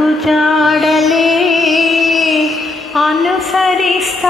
నాకు జాడలే అనుసరిస్తాను.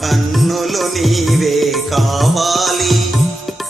కన్నులు నీవే కావాలి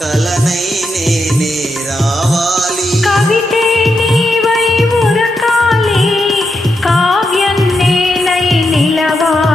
కలనై నేనే రావాలి. కవితే నీవై ఉరకాలి కావ్యం నేనై నిలవాలి.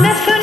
nefes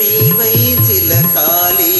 నీవై చిలకాలి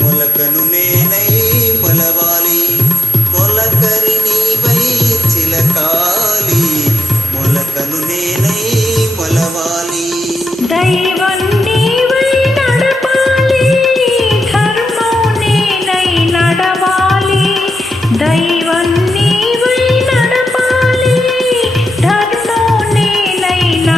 మొలకను నేనై మొలవాలి మొలకరి నీవై చిలకాలి మొలకను నేనై మొలవాలి దైవం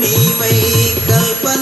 துணிவை கல்ப